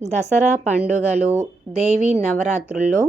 దసరా పండుగలు దేవి నవరాత్రుల్లో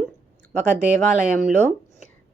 ఒక దేవాలయంలో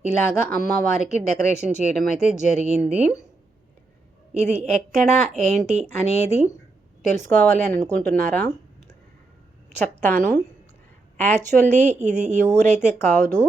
ఇలాగ అమ్మవారికి డెకరేషన్ చేయడం అయితే జరిగింది. ఇది ఎక్కడ ఏంటి అనేది తెలుసుకోవాలి అని అనుకుంటున్నారా? చెప్తాను. యాక్చువల్లీ ఇది ఈ ఊరైతే కాదు.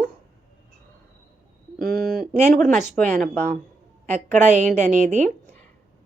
నేను కూడా మర్చిపోయానబ్బా. ఎక్కడ ఏంటి అనేది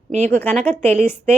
మీకు కనుక తెలిస్తే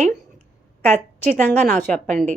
ఖచ్చితంగా నాకు చెప్పండి.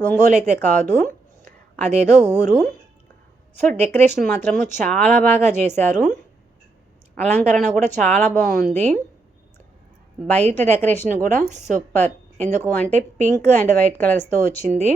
ఒంగోలు అయితే కాదు అదేదో ఊరు. సో డెకరేషన్ మాత్రము చాలా బాగా చేశారు. అలంకరణ కూడా చాలా బాగుంది. బయట డెకరేషన్ కూడా సూపర్. ఎందుకు అంటే పింక్ అండ్ వైట్ కలర్స్తో వచ్చింది.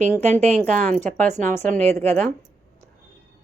పింక్ అంటే ఇంకా చెప్పాల్సిన అవసరం లేదు కదా.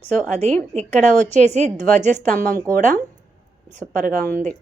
సో అది ఇక్కడ వచ్చేసి ధ్వజస్తంభం కూడా సూపర్గా ఉంది.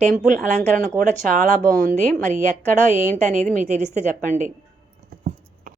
టెంపుల్ అలంకరణ కూడా చాలా బాగుంది. మరి ఎక్కడ ఏంటనేది మీకు తెలిస్తే చెప్పండి.